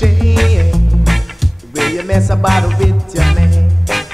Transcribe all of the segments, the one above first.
shame the way you mess about with your man.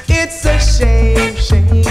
It's a shame, shame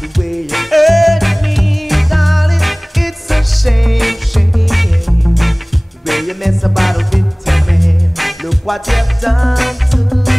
the way you hurt me, darling. It's a shame, shame the way you mess about with your man. Look what you've done to me.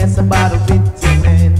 Mess about with your man.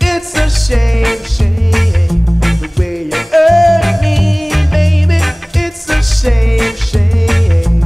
It's a shame, shame, the way you hurt me, baby. It's a shame, shame,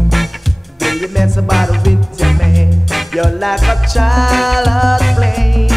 the way you mess about with your man. You're like a child at play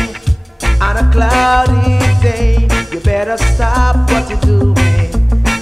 on a cloudy day. You better stop what you're doing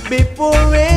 before it's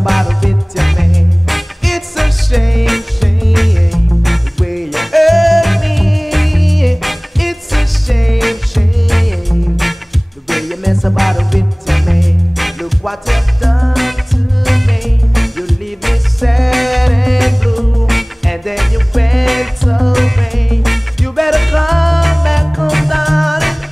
dance with your man. It's a shame, shame, the way you hurt me. It's a shame, shame, the way you mess about with your man. Look what you've done to me. You leave me sad and blue, and then you went so vain. You better come back, home, darling.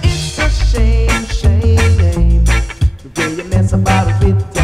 It's a shame, shame, the way you mess about it with